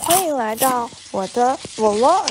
欢迎来到我的 vlog。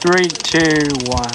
Three, two, one.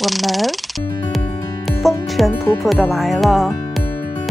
我们风尘仆仆的来了，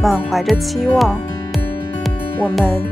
满怀着期望。我们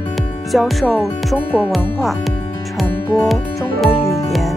教授中国文化，传播中国语言。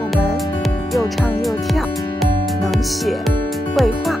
我们又唱又跳，能写会画。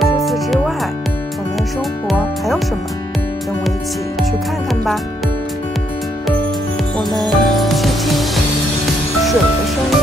除此之外，我们的生活还有什么？跟我一起去看看吧。我们去听水的声音。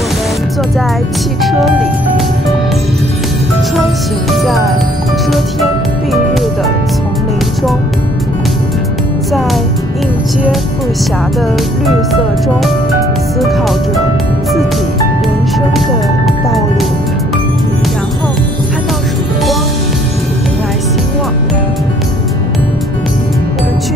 我们坐在汽车里，穿行在遮天蔽日的丛林中，在应接不暇的绿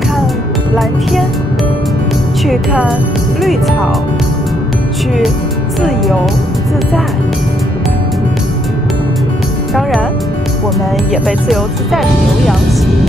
看蓝天，去看绿草，去自由自在。当然，我们也被自由自在的牛羊吸引。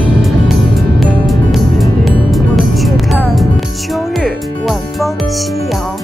我们去看秋日晚风夕阳，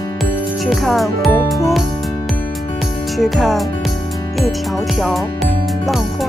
去看湖泊，去看一条条浪花，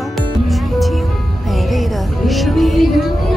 去听美丽的声音。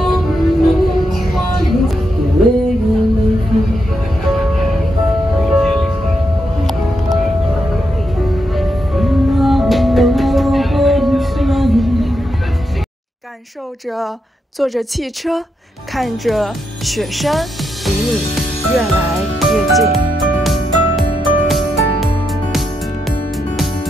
受着坐着汽车，看着雪山离你越来越近，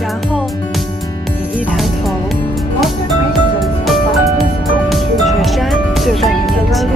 然后你一抬头，雪山就在你面前。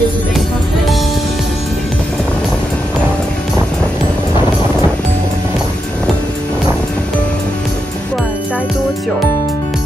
不管待多久，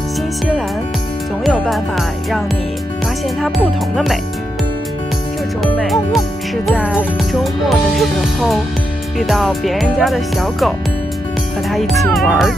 新西兰总有办法让你发现它不同的美。这种美是在周末的时候遇到别人家的小狗，和它一起玩儿。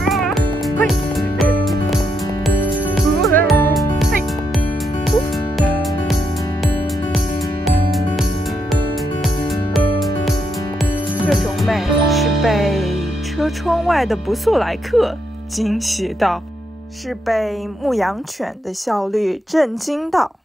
窗外的不速来客惊喜到，是被牧羊犬的效率震惊到，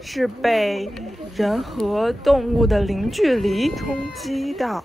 是被人和动物的零距离冲击到。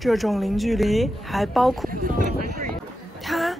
这种零距离还包括它，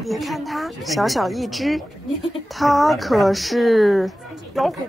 别看它小小一只，它可是老虎。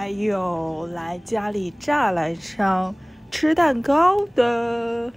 还有来家里栅栏上吃蛋糕的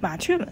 麻雀们。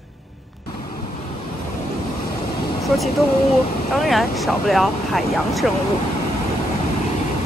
说起动物，当然少不了海洋生物。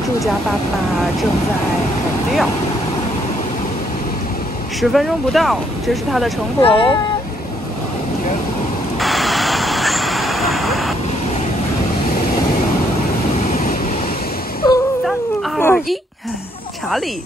祝家爸爸正在海钓，十分钟不到，这是他的成果哦。查理，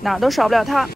哪都少不了他，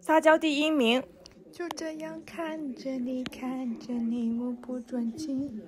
撒娇第一名。就这样看着你，看着你，目不转睛。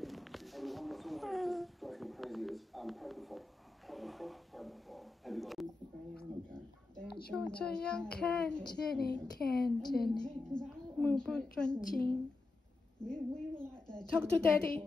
就这样看着你，看着你，目不转睛。Talk to daddy。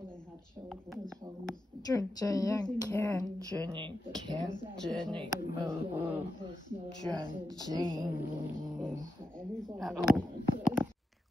就这样看着你，看着你，目不转睛。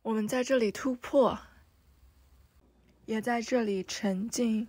我们在这里突破，也在这里沉浸。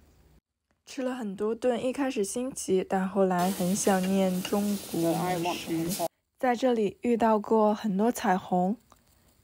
吃了很多顿，一开始新奇，但后来很想念中国美食。在这里遇到过很多彩虹，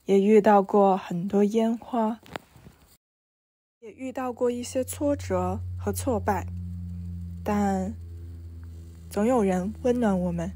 也遇到过很多烟花，也遇到过一些挫折和挫败，但总有人温暖我们。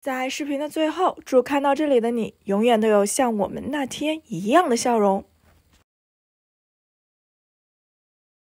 在视频的最后，祝看到这里的你永远都有像我们那天一样的笑容。